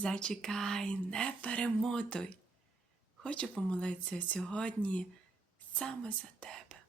Зачекай, не перемотуй. Хочу помолитися сьогодні саме за тебе.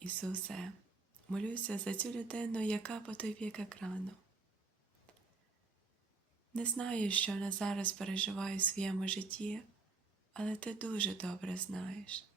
Ісусе, молюся за цю людину, яка по той бік екрану. Не знаю, що вона зараз переживає в своєму житті, але ти дуже добре знаєш.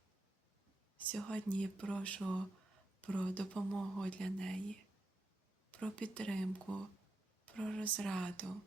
Сьогодні я прошу про допомогу для неї, про підтримку, про розраду.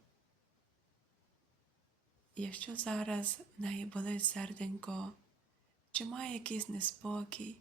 Якщо зараз в неї болить серденько, чи має якийсь неспокій,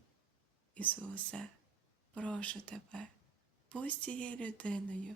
Ісусе, прошу тебе, будь цією людиною,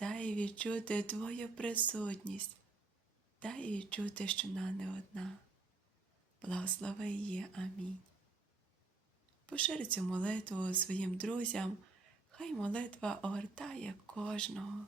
дай їй відчути Твою присутність, дай їй відчути, що вона не одна. Благослови її, амінь. Пошир цю молитву своїм друзям, хай молитва огортає кожного.